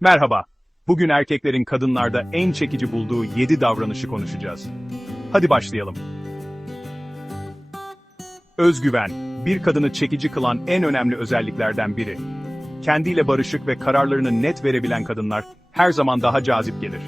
Merhaba. Bugün erkeklerin kadınlarda en çekici bulduğu 7 davranışı konuşacağız. Hadi başlayalım. Özgüven, bir kadını çekici kılan en önemli özelliklerden biri. Kendiyle barışık ve kararlarını net verebilen kadınlar her zaman daha cazip gelir.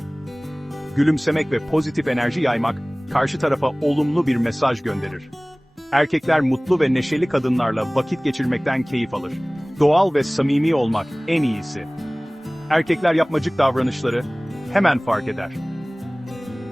Gülümsemek ve pozitif enerji yaymak karşı tarafa olumlu bir mesaj gönderir. Erkekler mutlu ve neşeli kadınlarla vakit geçirmekten keyif alır. Doğal ve samimi olmak en iyisi. Erkekler yapmacık davranışları hemen fark eder.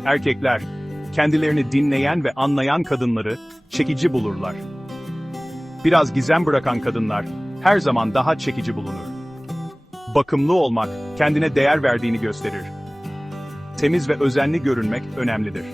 Erkekler, kendilerini dinleyen ve anlayan kadınları çekici bulurlar. Biraz gizem bırakan kadınlar her zaman daha çekici bulunur. Bakımlı olmak, kendine değer verdiğini gösterir. Temiz ve özenli görünmek önemlidir.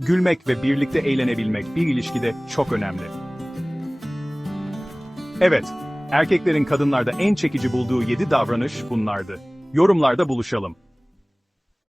Gülmek ve birlikte eğlenebilmek bir ilişkide çok önemli. Evet, erkeklerin kadınlarda en çekici bulduğu 7 davranış bunlardı. Yorumlarda buluşalım.